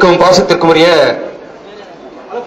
அன்பிற்கும் பாசத்திற்கும் உரிய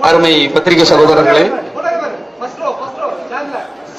அருமை பத்திரிகை சகோதரர்களே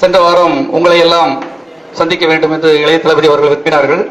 சென்ற வாரம் உங்களை எல்லாம் சந்திக்க வேண்டும் என்று இளைய தளபதி அவர்கள் விரும்பினார்கள்.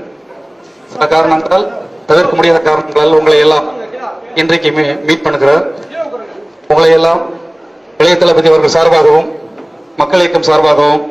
சில காரணங்களால் தவிர்க்க முடியாத காரணங்களால் உங்களை எல்லாம் இன்றைக்கு மீட் பண்ணுகிறார். உங்களை எல்லாம் இளைய தளபதி அவர்கள் சார்பாகவும் மக்கள் இயக்கம் சார்பாகவும்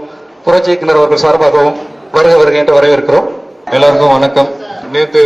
புரட்சி இயக்குனர் அவர்கள் சார்பாகவும் வருக வருக என்று வரவேற்கிறோம். எல்லாருக்கும் வணக்கம். நேற்று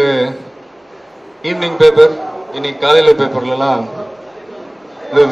ஈவினிங் பேப்பர் இன்னைக்கு காலையில் பேப்பர்லலாம்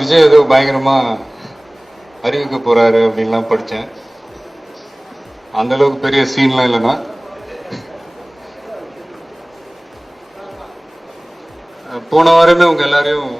விஜய் ஏதோ பயங்கரமா அறிவிக்க போறாரு அப்படின்லாம் படித்தேன் அந்த அளவுக்கு பெரிய சீன்லாம் இல்லைன்னா போன வாரமே உங்க எல்லாரையும்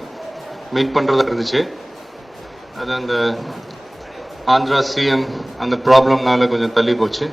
மீட் பண்றதா இருந்துச்சு. அது அந்த ஆந்திரா சிஎம் அந்த ப்ராப்ளம்னால கொஞ்சம் தள்ளி போச்சு.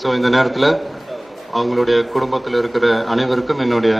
ஸோ இந்த நேரத்தில் அவங்களுடைய குடும்பத்தில் இருக்கிற அனைவருக்கும் என்னுடைய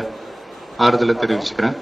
ஆறுதலை தெரிவிச்சுக்கிறேன்.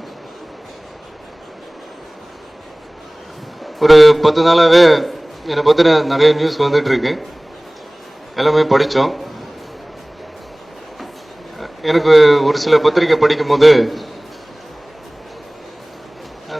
ஒரு பத்து நாளாவே என்னை பற்றின நிறைய நியூஸ் வந்துட்டு இருக்கு எல்லாமே படித்தோம். எனக்கு ஒரு சில பத்திரிக்கை படிக்கும்போது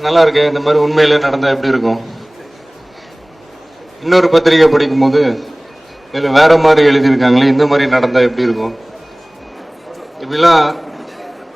நல்லா இருக்கு இந்த மாதிரி உண்மையிலே நடந்தா எப்படி இருக்கும்? இன்னொரு பத்திரிக்கை படிக்கும்போது இதில் வேற மாதிரி எழுதியிருக்காங்களே இந்த மாதிரி நடந்தா எப்படி இருக்கும்? இப்படிலாம்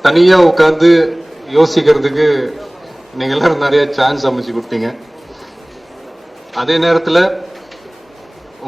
தனியாக உட்காந்து யோசிக்கிறதுக்கு நீங்கள் எல்லாரும் நிறைய சான்ஸ் அமைச்சு கொடுத்தீங்க. அதே நேரத்தில்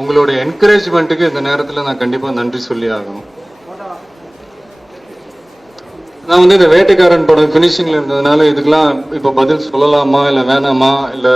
உங்களுடைய என்கரேஜ்மெண்ட்டுக்கு இந்த நேரத்தில் நான் கண்டிப்பாக நன்றி சொல்லி ஆகணும். நான் வந்து இந்த வேட்டைக்காரன் படம் ஃபினிஷிங்கில் இருந்ததுனால இதுக்கெல்லாம் இப்போ பதில் சொல்லலாமா இல்லை வேணாமா இல்லை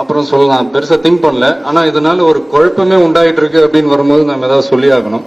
அப்புறம் சொல்லலாம். பெருசாக திங்க் பண்ணல. ஆனால் இதனால ஒரு குழப்பமே உண்டாயிட்டு இருக்கு அப்படின்னு வரும்போது நம்ம ஏதாவது சொல்லி ஆகணும்.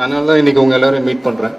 அதனால தான் இன்னைக்கு உங்கள் எல்லாரையும் மீட் பண்ணுறேன்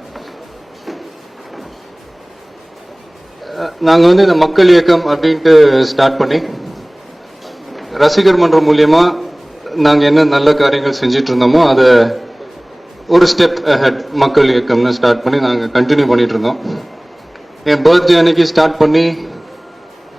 நாங்கள் வந்து இந்த மக்கள் இயக்கம் அப்படின்ட்டு ஸ்டார்ட் பண்ணி ரசிகர் மன்றம் மூலியமா நாங்கள் என்ன நல்ல காரியங்கள் செஞ்சுட்டு இருந்தோமோ அதை ஒரு ஸ்டெப் ஹெட் மக்கள் இயக்கம்னு ஸ்டார்ட் பண்ணி நாங்கள் கண்டினியூ பண்ணிட்டு இருந்தோம் என் பர்த்டே அன்னைக்கு ஸ்டார்ட் பண்ணி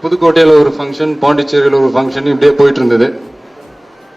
புதுக்கோட்டையில் ஒரு ஃபங்க்ஷன் பாண்டிச்சேரியில் ஒரு ஃபங்க்ஷன் இப்படியே போயிட்டு இருந்தது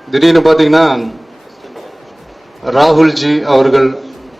திடீர்னு பார்த்தீங்கன்னா ராகுல்ஜி அவர்கள்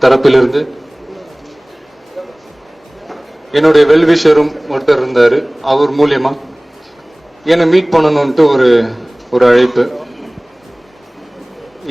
தரப்பிலிருந்து என்னுடைய வெல்விஷரும் ஒருத்தர் இருந்தார். அவர் மூலியமா என்னை மீட் பண்ணணும்ட்டு ஒரு ஒரு அழைப்பு.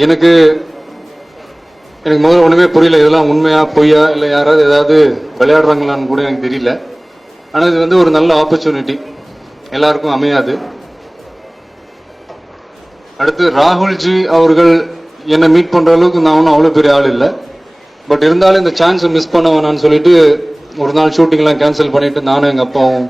எனக்கு எனக்கு முதல்ல ஒன்றுமே புரியல. இதெல்லாம் உண்மையா பொய்யா இல்லை யாராவது ஏதாவது விளையாடுறாங்களான்னு கூட எனக்கு தெரியல. ஆனால் இது வந்து ஒரு நல்ல ஆப்பர்ச்சுனிட்டி எல்லாருக்கும் அமையாது. அடுத்து ராகுல்ஜி அவர்கள் என்னை மீட் பண்ணுற அளவுக்கு நான் ஒன்றும் அவ்வளோ பெரிய ஆள் இல்லை. பட் இருந்தாலும் இந்த சான்ஸை மிஸ் பண்ண வேணாம்னு சொல்லிட்டு ஒரு நாள் ஷூட்டிங்லாம் கேன்சல் பண்ணிட்டு நானும் எங்கள் அப்பாவும்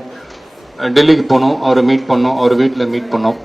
டெல்லிக்கு போனோம். அவரை மீட் பண்ணோம். அவர் வீட்டில் மீட் பண்ணோம்.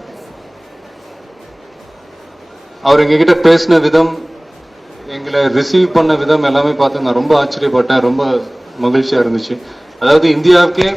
அவர் எங்ககிட்ட பேசின விதம் எங்களை ரிசீவ் பண்ண விதம் எல்லாமே பார்த்து நான் ரொம்ப ஆச்சரியப்பட்டேன். ரொம்ப மகிழ்ச்சியாக இருந்துச்சு. அதாவது இந்தியாவுக்கே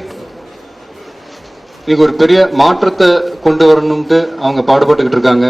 இன்னைக்கு ஒரு பெரிய மாற்றத்தை கொண்டு வரணும்ட்டு அவங்க பாடுபட்டுக்கிட்டு இருக்காங்க.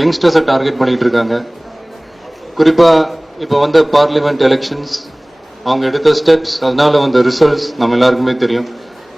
யங்ஸ்டர்ஸை டார்கெட் பண்ணிட்டு இருக்காங்க. குறிப்பாக இப்போ வந்த பார்லிமெண்ட் எலெக்ஷன்ஸ் அவங்க எடுத்த ஸ்டெப்ஸ் அதனால வந்த ரிசல்ட்ஸ் நம்ம எல்லாருக்குமே தெரியும்.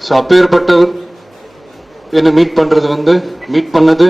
ஸோ அப்பேற்பட்டவர் என்னை மீட் பண்றது வந்து மீட் பண்ணது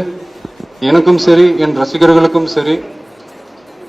எனக்கும் சரி என் ரசிகர்களுக்கும் சரி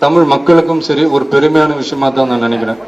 தமிழ் மக்களுக்கும் சரி ஒரு பெருமையான விஷயமா தான் நான் நினைக்கிறேன்.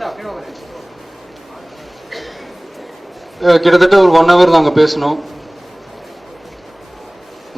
கிட்டத்தட்ட ஒரு ஒன் ஹவர் நாங்க பேசணும்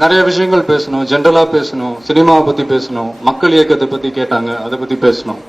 நிறைய விஷயங்கள் பேசணும் ஜென்ரலா பேசணும் சினிமாவை பத்தி பேசணும் மக்கள் இயக்கத்தை பத்தி கேட்டாங்க அதை பத்தி பேசணும்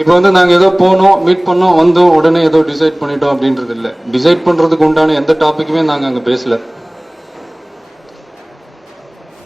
இப்போ வந்து நாங்கள் ஏதோ போனோம் மீட் பண்ணோம் வந்தோம் உடனே ஏதோ டிசைட் பண்ணிட்டோம் அப்படின்றது இல்லை. டிசைட் பண்ணுறதுக்கு உண்டான எந்த டாப்பிக்குமே நாங்கள் அங்கே பேசல.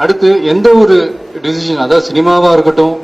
அடுத்து எந்த ஒரு டிசிஷன் அதாவது சினிமாவாக இருக்கட்டும்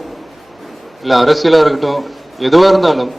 இல்லை அரசியலாக இருக்கட்டும் எதுவாக இருந்தாலும்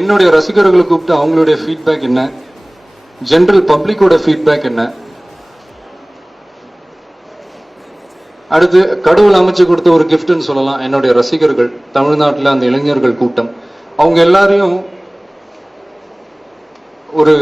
என்னுடைய ரசிகர்களை கூப்பிட்டு அவங்களுடைய ஃபீட்பேக் என்ன? ஜென்ரல் பப்ளிக்கோட ஃபீட்பேக் என்ன? அடுத்து கடவுள் அமைச்சு கொடுத்த ஒரு கிஃப்ட்னு சொல்லலாம் என்னுடைய ரசிகர்கள் தமிழ்நாட்டில் அந்த இளைஞர்கள் கூட்டம். அவங்க எல்லாரையும் ஒரு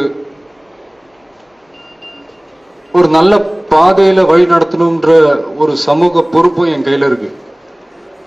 ஒரு நல்ல பாதையில வழி நடத்தணும்ன்ற ஒரு சமூக பொறுப்பும் என் கையில இருக்கு.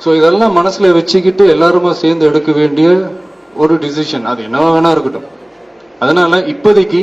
ஸோ இதெல்லாம் மனசுல வச்சுக்கிட்டு எல்லாருமா சேர்ந்து எடுக்க வேண்டிய ஒரு டிசிஷன் அது என்னவா வேணா இருக்கட்டும். அதனால இப்போதைக்கு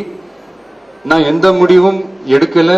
நான் எந்த முடிவும் எடுக்கல.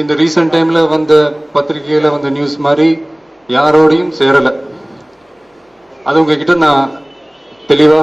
இந்த ரீசெண்ட் டைம்ல வந்த பத்திரிகையில வந்த நியூஸ் மாதிரி யாரோடையும் சேரல. அது உங்ககிட்ட நான் தெளிவா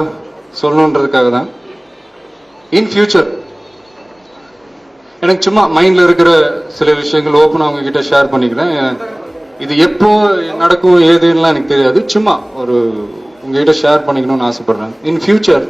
சொல்லணுன்றதுக்காக தான் இன் ஃபியூச்சர் எனக்கு சும்மா மைண்ட்ல இருக்கிற சில விஷயங்கள் ஓப்பன் அவங்க கிட்ட ஷேர் பண்ணிக்கிறேன். இது எப்போ நடக்கும் ஏதுன்னுலாம் எனக்கு தெரியாது. சும்மா ஒரு உங்ககிட்ட ஷேர் பண்ணிக்கணும்னு ஆசைப்படுறேன். இன் ஃபியூச்சர்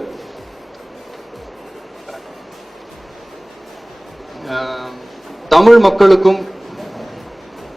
தமிழ் மக்களுக்கும்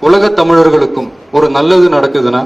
உலக தமிழர்களுக்கும் ஒரு நல்லது நடக்குதுன்னா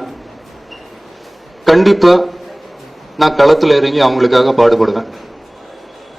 கண்டிப்பாக நான் களத்தில் இறங்கி அவங்களுக்காக பாடுபடுவேன்.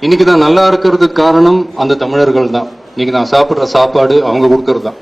இன்னைக்கு தான் நல்லா இருக்கிறதுக்கு காரணம் அந்த தமிழர்கள் தான். இன்னைக்கு நான் சாப்பிட்ற சாப்பாடு அவங்க கொடுக்கறது தான்.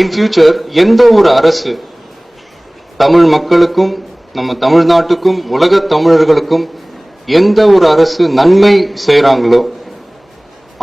இன் ஃபியூச்சர் எந்த ஒரு அரசு தமிழ் மக்களுக்கும் நம்ம தமிழ்நாட்டுக்கும் உலக தமிழர்களுக்கும் எந்த ஒரு அரசு நன்மை செய்கிறாங்களோ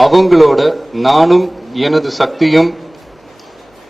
அவங்களோட நானும் எனது சக்தியும்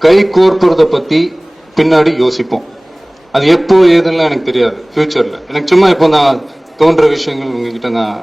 கை கோர்ப்பதை பத்தி பின்னாடி யோசிப்போம். அது எப்போ ஏதுன்னு எனக்கு தெரியாது. ஃபியூச்சர்ல எனக்கு சும்மா இப்போ நான் தோன்ற விஷயங்கள் உங்ககிட்ட நான்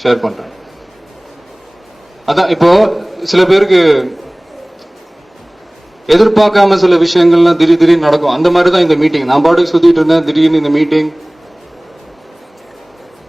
ஷேர் பண்றேன். அதான் இப்போ சில பேருக்கு எதிர்பார்க்காம சில விஷயங்கள்லாம் திடீர் திடீர்னு நடக்கும். அந்த மாதிரி தான் இந்த மீட்டிங் நான் பாட்டுக்கு சுத்திட்டு இருந்தேன் திடீர்னு இந்த மீட்டிங்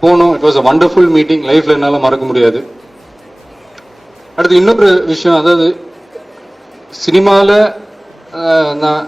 போனோம். It was a wonderful meeting லைஃப்ல என்னால மறக்க முடியாது. அடுத்து இன்னொரு விஷயம் அதாவது சினிமாவில் நான்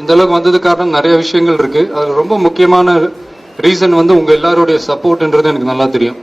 இந்த அளவுக்கு வந்தது காரணம் நிறைய விஷயங்கள் இருக்கு. அதுல ரொம்ப முக்கியமான ரீசன் வந்து உங்க எல்லாருடைய சப்போர்ட்ன்றது எனக்கு நல்லா தெரியும்.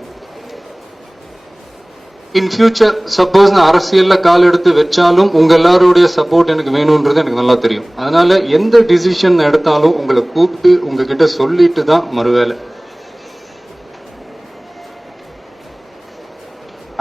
இன் ஃபியூச்சர் சப்போஸ் நான் அரசியல்ல கால் எடுத்து வச்சாலும் உங்க எல்லாருடைய சப்போர்ட் எனக்கு வேணும்ன்றது எனக்கு நல்லா தெரியும். அதனால எந்த டிசிஷன் எடுத்தாலும் உங்களை கூப்பிட்டு உங்ககிட்ட சொல்லிட்டு தான் மறுவேலை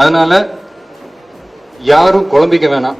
அதனால யாரும் குழம்பிக்க வேணாம்.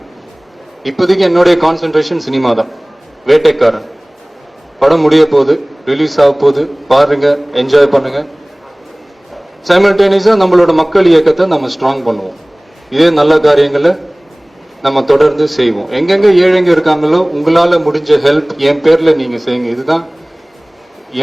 இப்போதைக்கு என்னுடைய கான்சென்ட்ரேஷன் சினிமா தான். வேட்டைக்காரன். படம் முடிய போகுது ரிலீஸ் ஆக போகுது பாருங்க என்ஜாய் பண்ணுங்க. சைமல்டேனியஸாக நம்மளோட மக்கள் இயக்கத்தை நம்ம ஸ்ட்ராங் பண்ணுவோம். இதே நல்ல காரியங்களை நம்ம தொடர்ந்து செய்வோம். எங்கெங்க ஏழைங்க இருக்காங்களோ உங்களால முடிஞ்ச ஹெல்ப் என் பேர்ல நீங்க செய்யுங்க. இதுதான்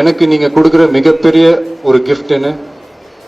எனக்கு நீங்க கொடுக்குற மிகப்பெரிய ஒரு கிஃப்ட்னு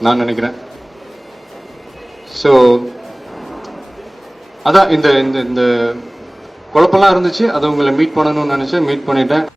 நான் நினைக்கிறேன். ஸோ அதான் இந்த இந்த இந்த குழப்பம்லாம் இருந்துச்சு. அதை உங்களை மீட் பண்ணணும்னு நினச்சேன் மீட் பண்ணிட்டேன்.